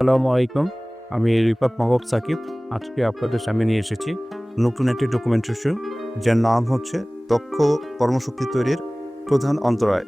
আসসালামু আলাইকুম। আমি রিপাব মাহবুব সাকিব। আজকে আপনাদের সামনে নিয়ে এসেছি নতুন একটি ডকুমেন্টারি শো যার নাম হচ্ছে দক্ষ কর্মশক্তি তৈরির প্রধান অন্তরায়।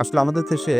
আসলে আমাদের দেশে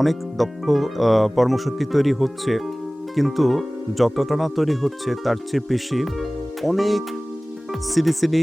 অনেক দক্ষ কর্মশক্তি তৈরি হচ্ছে, কিন্তু যতটা না তৈরি হচ্ছে, তার চেয়ে বেশি অনেক সিডি সিডি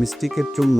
মিস্টেকের জন্য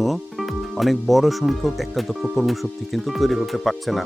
অনেক বড় সংখ্যক একটা দক্ষ কর্মশক্তি কিন্তু তৈরি হতে পারছে না।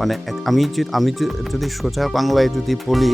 মানে আমি আমি যদি সোজা বাংলায় যদি বলি,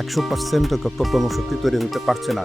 একশো পার্সেন্ট দক্ষ কর্মশক্তি তৈরি হতে পারছে না।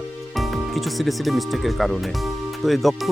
কিছু সিলি সিলি মিস্টেকের কারণে। তো এই দক্ষ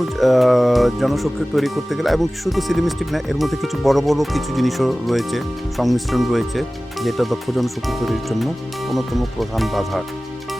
জনশক্তি তৈরি করতে গেলে এবং শুধু সিলি মিস্টেক না, এর মধ্যে কিছু বড় বড় কিছু জিনিসও রয়েছে, সংমিশ্রণ রয়েছে, যেটা দক্ষ জনশক্তি তৈরির জন্য অন্যতম প্রধান বাধা।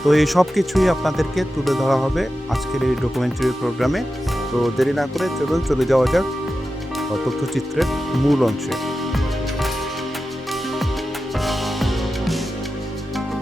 তো এই সব কিছুই আপনাদেরকে তুলে ধরা হবে আজকের এই ডকুমেন্টারি প্রোগ্রামে তো দেরি না করে চলুন, চলে যাওয়া যাক। আহ, তথ্যচিত্রের মূল অংশে।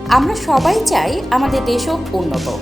আমরা সবাই চাই আমাদের দেশও উন্নত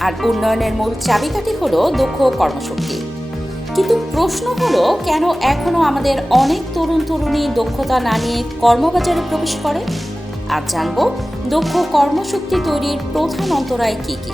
আর উন্নয়নের মূল চাবিকাঠি হলো দক্ষ কর্মশক্তি। কিন্তু প্রশ্ন হলো কেন এখনও আমাদের অনেক তরুণ তরুণী দক্ষতা না নিয়ে কর্মবাজারে প্রবেশ করে? আর জানব দক্ষ কর্মশক্তি তৈরির প্রধান অন্তরায় কী কি?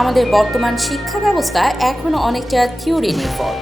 আমাদের বর্তমান শিক্ষা ব্যবস্থা এখনও অনেকটা থিওরি নির্ভর।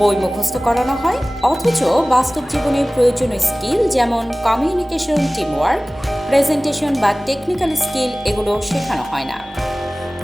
বই মুখস্থ করানো হয়, অথচ বাস্তব জীবনে প্রয়োজনীয় স্কিল যেমন কমিউনিকেশন টিমওয়ার্ক প্রেজেন্টেশন বা টেকনিক্যাল স্কিল এগুলো শেখানো হয় না।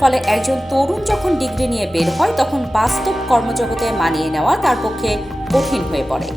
ফলে একজন তরুণ যখন ডিগ্রি নিয়ে বের হয়, তখন বাস্তব কর্মজগতে মানিয়ে নেওয়া তার পক্ষে কঠিন হয়ে পড়ে।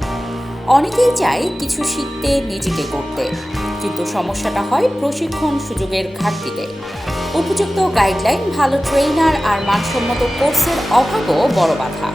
অনেকেই চায় কিছু শিখতে, নিজেকে করতে। কিন্তু সমস্যাটা হয় প্রশিক্ষণ সুযোগের ঘাটতিতে। উপযুক্ত গাইডলাইন ভালো ট্রেনার আর মানসম্মত কোর্সের অভাবও বড় বাধা।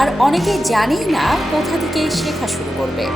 আর অনেকে জানেই না কোথা থেকে শেখা শুরু করবে।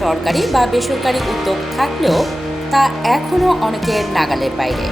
সরকারি বা বেসরকারি উদ্যোগ থাকলেও তা এখনও অনেকের নাগালের বাইরে।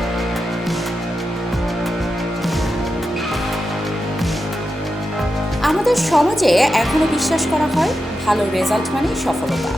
আমাদের সমাজে এখনও বিশ্বাস করা হয় ভালো রেজাল্ট মানেই সফলতা।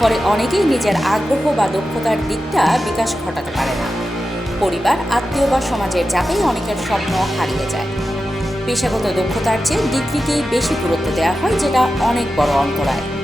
ফলে অনেকেই নিজের আগ্রহ বা দক্ষতার দিকটা বিকাশ ঘটাতে পারে না। পরিবার, আত্মীয় বা সমাজের চাপেই অনেকের স্বপ্ন হারিয়ে যায়। পেশাগত দক্ষতার চেয়ে ডিগ্রিকেই বেশি গুরুত্ব দেওয়া হয়, যেটা অনেক বড় অন্তরায়।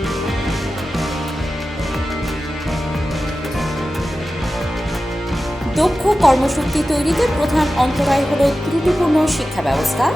দক্ষ কর্মশক্তি তৈরিতে প্রধান অন্তরায় হল ত্রুটিপূর্ণ শিক্ষা ব্যবস্থা,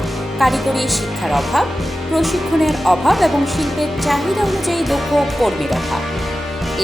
কারিগরি শিক্ষার অভাব, প্রশিক্ষণের অভাব এবং শিল্পের চাহিদা অনুযায়ী দক্ষ কর্মীর অভাব।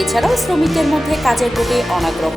এছাড়াও শ্রমিকদের মধ্যে কাজের প্রতি অনাগ্রহ,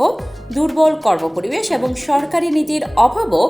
দুর্বল কর্মপরিবেশ এবং সরকারি নীতির অভাবও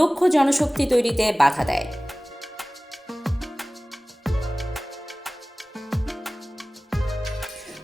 দক্ষ জনশক্তি তৈরিতে বাধা দেয়।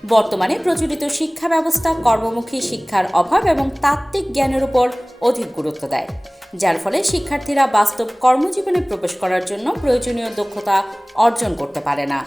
বর্তমানে প্রচলিত শিক্ষা ব্যবস্থা কর্মমুখী শিক্ষার অভাব এবং তাত্ত্বিক জ্ঞানের উপর অধিক গুরুত্ব দেয়, যার ফলে শিক্ষার্থীরা বাস্তব কর্মজীবনে প্রবেশ করার জন্য প্রয়োজনীয় দক্ষতা অর্জন করতে পারে না।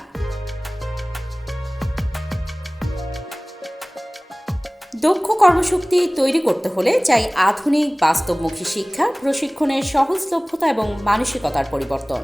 দক্ষ কর্মশক্তি তৈরি করতে হলে চাই আধুনিক বাস্তবমুখী শিক্ষা, প্রশিক্ষণের সহজলভ্যতা এবং মানসিকতার পরিবর্তন।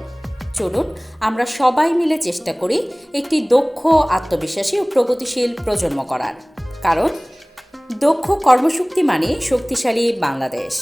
চলুন আমরা সবাই মিলে চেষ্টা করি একটি দক্ষ, আত্মবিশ্বাসী ও প্রগতিশীল প্রজন্ম করার। কারণ দক্ষ কর্মশক্তি মানে শক্তিশালী বাংলাদেশ।